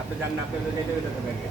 আপনি জান না আপনি তো যেতে যেতে তো ব্যাংকে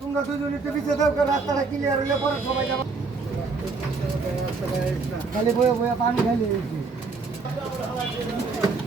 তোমরা দুজন একটু পিছিয়ে কারণ রাস্তাটা ক্লিয়ার হলে পরে সবাই যাব। খালি বয়ে বয়ে পানি খাইলে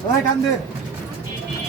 ওই কান্দে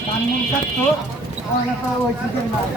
কান মুখ কাটতো তাহলে তো ওই চিকেন মাছ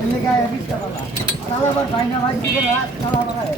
এমনি গায়ে বিশটা পালা তাহলে আবার ভাই না ভাই রাত খাওয়া বাড়ায়?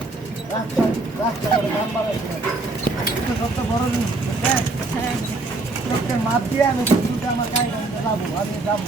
রাস্তা রাস্তা করে দাম বাড়াইছে এটা সবচেয়ে বড় জিনিস। হ্যাঁ? মাপ দিয়ে আমি দুটো আমার গায়ে যাব আমি যাব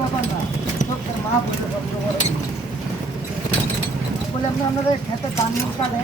বড় বলে খেতে দাম কাটে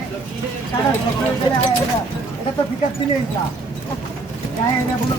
টাকা শেষ হয়ে এটা এটা গায়ে এনে বলে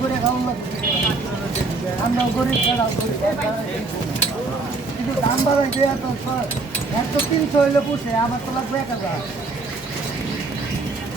করে খাওয়ান আমরা। গরিব ছাড়া গরিব কিন্তু দাম বাড়াই তো একশো তিনশো হইলে পুষে আমার তো লাগবে এক হাজার।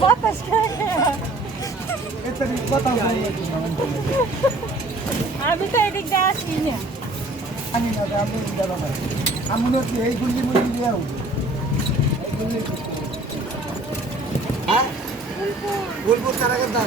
বাতাস আমি তো এদিক দিয়ে আসি না। আমি না আমি আমি কি এই গুলি মুলি দিয়ে উঠবো এই গুলি হ্যাঁ বুলবুল তারাকান্দা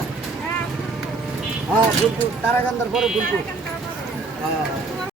হ্যাঁ বুলবুল তারাকান্দার পরে বুলবুল হ্যাঁ